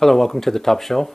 Hello, welcome to the Top Shelf,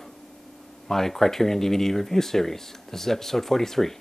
my Criterion DVD review series. This is episode 43.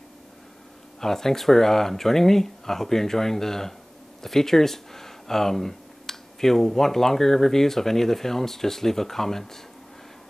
Uh, thanks for uh, joining me. I hope you're enjoying the, the features. Um, if you want longer reviews of any of the films, just leave a comment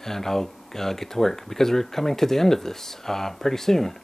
and I'll uh, get to work because we're coming to the end of this uh, pretty soon.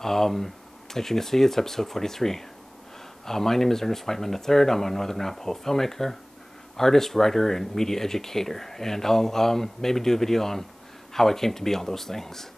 Um, as you can see, it's episode 43. Uh, my name is Ernest Whiteman III. I'm a Northern Arapaho filmmaker artist, writer, and media educator. And I'll um, maybe do a video on how I came to be all those things.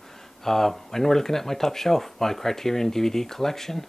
Uh, and we're looking at my top shelf, my Criterion DVD collection.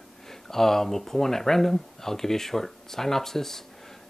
Um, we'll pull one at random. I'll give you a short synopsis.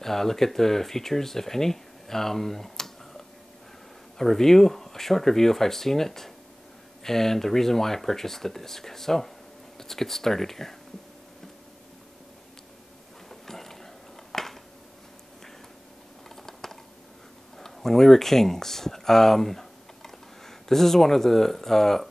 Uh, look at the features, if any. Um, a review, a short review if I've seen it, and the reason why I purchased the disc. So, let's get started here. When We Were Kings. Um, this is one of the, uh,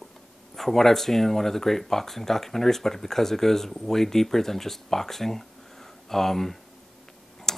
from what I've seen, in one of the great boxing documentaries, but because it goes way deeper than just boxing. Um,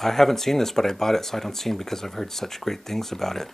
I haven't seen this, but I bought it sight unseen because I've heard such great things about it.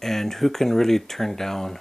And who can really turn down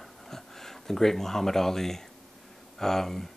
the great Muhammad Ali? Um,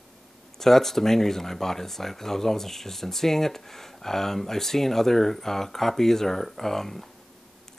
so that's the main reason I bought it. I, I was always interested in seeing it. Um, I've seen other uh, copies or um,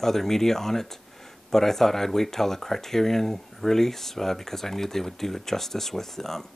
other media on it, but I thought I'd wait till a Criterion release uh, because I knew they would do it justice with um,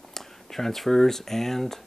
transfers and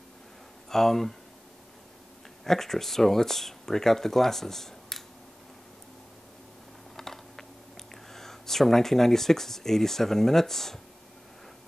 um, extras. So let's break out the glasses. It's from 1996, it's 87 minutes.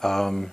Um,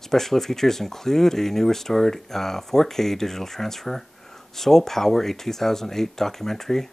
special features include a new restored uh, 4K digital transfer, Soul Power, a 2008 documentary,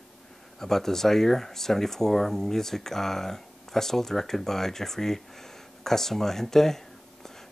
about the Zaire 74 Music uh, Festival directed by Jeffrey Kusama Hinte.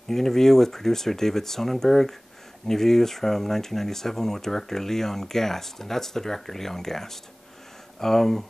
New interview with producer David Sonnenberg. Interviews from 1997 with director Leon Gast. And that's the director, Leon Gast. Um,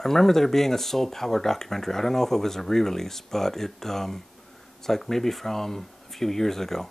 I remember there being a Soul Power documentary. I don't know if it was a re-release, but it um, it's like maybe from a few years ago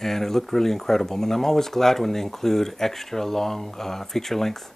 and it looked really incredible. And I'm always glad when they include extra long uh, feature length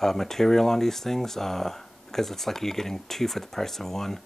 uh, material on these things uh, because it's like you're getting two for the price of one.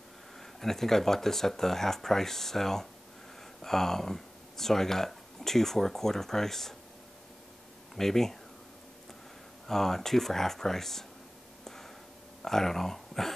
And I think I bought this at the half price sale. Um, so I got two for a quarter price. Maybe. Uh, two for half price. I don't know.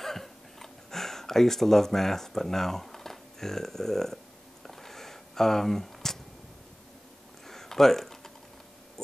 I used to love math, but now. Uh, um, but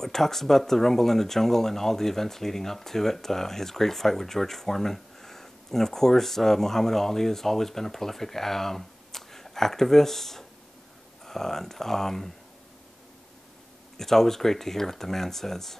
it talks about the Rumble in the Jungle and all the events leading up to it, uh, his great fight with George Foreman. And of course, uh, Muhammad Ali has always been a prolific um, activist. And um, it's always great to hear what the man says,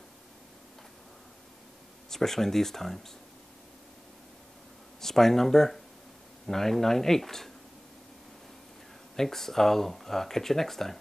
especially in these times. Spine number 998. Thanks. I'll uh, catch you next time.